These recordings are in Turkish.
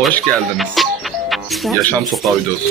Hoş geldiniz. Yaşam Sokağı videosuna.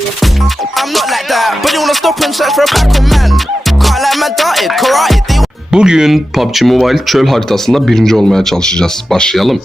I'm not like that, but you wanna stop and search for a pack of man. Can't like man darted, karate. They Bugün PUBG Mobile çöl haritasında birinci olmaya çalışacağız. Başlayalım.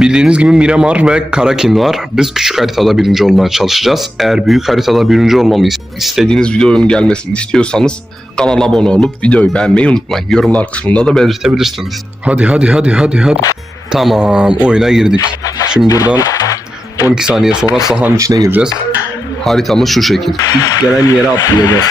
Bildiğiniz gibi Miramar ve Karakin var. Biz küçük haritada birinci olmaya çalışacağız. Eğer büyük haritada birinci olmamı is- istediğiniz videonun gelmesini istiyorsanız kanala abone olup videoyu beğenmeyi unutmayın. Yorumlar kısmında da belirtebilirsiniz. Hadi hadi hadi hadi hadi. Tamam oyuna girdik. Şimdi buradan 12 saniye sonra sahanın içine gireceğiz. Haritamız şu şekil. İlk gelen yere atlayacağız.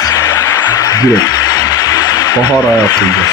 Direkt. Bahara'ya atlayacağız.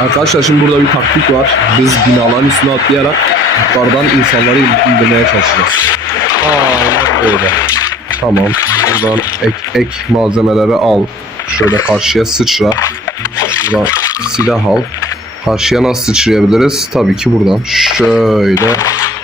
Arkadaşlar şimdi burada bir taktik var. Biz binaların üstüne atlayarak yukarıdan insanları indirmeye çalışacağız. Aa, öyle. Tamam. Buradan ek, ek malzemeleri al. Şöyle karşıya sıçra. Şuradan silah al. Karşıya nasıl sıçrayabiliriz? Tabii ki buradan. Şöyle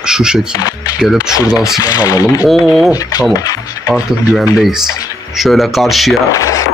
şu şekilde gelip şuradan silah alalım. Oo tamam. Artık güvendeyiz. Şöyle karşıya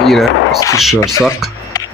yine sıçrarsak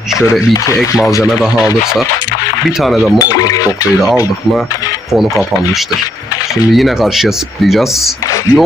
şöyle bir iki ek malzeme daha alırsak bir tane de molotof kokteyli aldık mı konu kapanmıştır. Şimdi yine karşıya sıklayacağız. Yo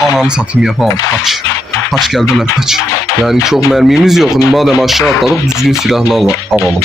ananı satayım yapamam. Kaç. Kaç geldiler kaç. Yani çok mermimiz yok. Madem aşağı atladık düzgün silahla al- alalım.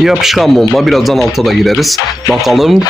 Yapışkan bomba birazdan alta da gireriz. Bakalım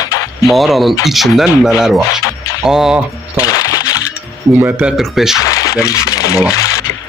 mağaranın içinden neler var. Aa tamam. UMP 45 benim silahımda.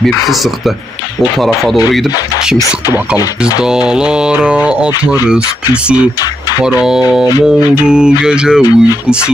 Birisi sıktı. O tarafa doğru gidip kim sıktı bakalım. Biz dağlara atarız pusu. Haram oldu gece uykusu.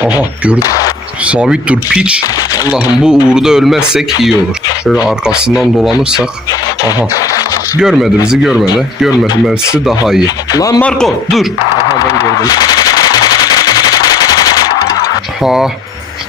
Aha gördüm. Sabit dur piç. Allah'ım bu uğurda ölmezsek iyi olur. Şöyle arkasından dolanırsak. Aha. Görmedi bizi görmedi. Görmedi mevsisi daha iyi. Lan Marco dur. Aha ben gördüm. Ha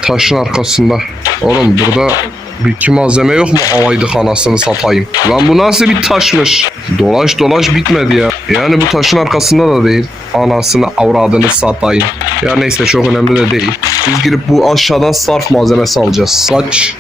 taşın arkasında. Oğlum burada bir iki malzeme yok mu alaydık anasını satayım. Lan bu nasıl bir taşmış? Dolaş dolaş bitmedi ya. Yani bu taşın arkasında da değil. Anasını avradını satayım. Ya neyse çok önemli de değil. Biz girip bu aşağıdan sarf malzemesi alacağız. Saç.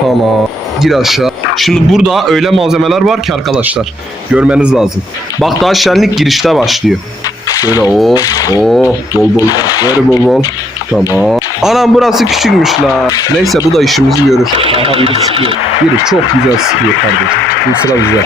Tamam. Gir aşağı. Şimdi burada öyle malzemeler var ki arkadaşlar. Görmeniz lazım. Bak daha şenlik girişte başlıyor. Şöyle o o bol bol ver bol bol. Tamam. Anam burası küçükmüş la. Neyse bu da işimizi görür. Aha biri sıkıyor. Biri çok güzel sıkıyor kardeşim. Bu sıra güzel.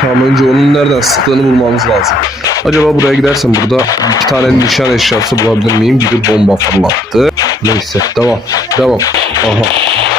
Tamam önce onun nereden sıktığını bulmamız lazım. Acaba buraya gidersem burada iki tane nişan eşyası bulabilir miyim gibi bomba fırlattı. Neyse devam devam. Aha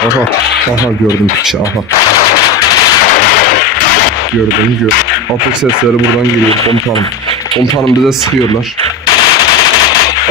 aha aha gördüm piçi aha. Gördüm gör. Ateş sesleri buradan geliyor komutanım. Komutanım bize sıkıyorlar.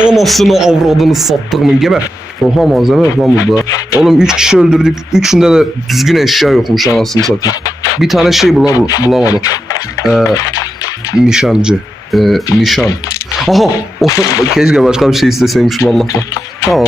Anasını avradını sattığımın geber. Oha malzeme yok lan burada. Oğlum 3 kişi öldürdük. Üçünde de düzgün eşya yokmuş anasını satayım. Bir tane şey bula bulamadım. Ee, nişancı. Ee, nişan. Aha! Keşke başka bir şey isteseymişim Allah'tan. Tamam.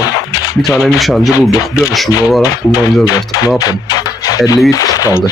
Bir tane nişancı bulduk. Dönüşümlü olarak kullanacağız artık. Ne yapalım? 51 kaldı.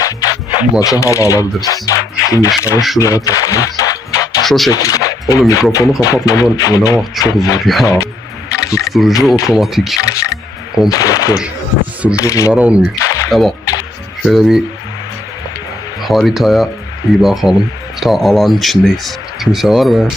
Bu maça hala alabiliriz. Şu nişanı şuraya takalım. Şu şekil. Oğlum mikrofonu kapatmadan oynamak çok zor ya. Susturucu otomatik. Kompresör. Susturucu bunlara olmuyor. Tamam. Şöyle bir haritaya bir bakalım. Ta alanın içindeyiz. Kimse var mı?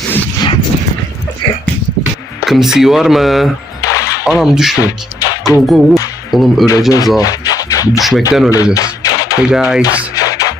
Kimse var mı? Anam düşmek. Go go go. Oğlum öleceğiz ha. Bu düşmekten öleceğiz. Hey guys.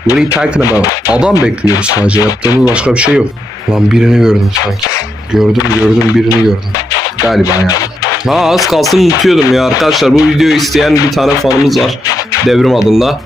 What are you talking about? Adam bekliyoruz sadece. Yaptığımız başka bir şey yok. Lan birini gördüm sanki. Gördüm gördüm birini gördüm. Galiba yani. Ha az kalsın unutuyordum ya arkadaşlar. Bu videoyu isteyen bir tane fanımız var. Devrim adında.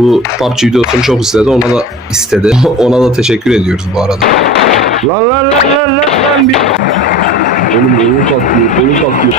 Bu PUBG videosunu çok istedi. Ona da istedi. Ona da teşekkür ediyoruz bu arada. Lan lan lan lan lan lan bir... Oğlum kolu patlıyor, kolu patlıyor.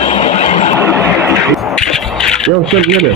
Ya sen gene.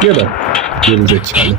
Gene. Gelecek yani.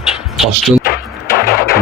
Açtın.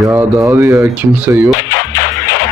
Ya daha hadi ya kimse yok.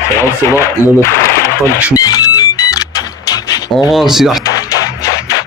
Sağa sola molotoftan kim? Aha silah.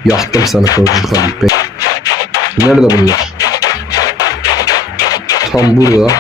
Yaktım sana kalbi. Nerede bunlar? Tam burada.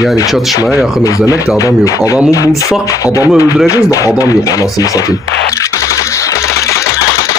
Yani çatışmaya yakınız demek de adam yok. Adamı bulsak adamı öldüreceğiz de adam yok anasını satayım.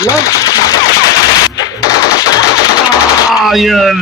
Lan. Hayır.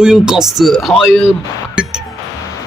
Oyun kastı. Hayır.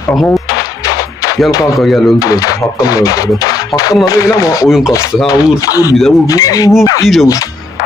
Aha. Gel kanka gel öldür. Hakkınla öldürdü. Hakkınla değil ama oyun kastı. Ha vur vur bir de vur vur vur vur. İyice vur.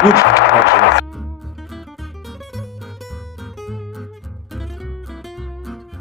Vur.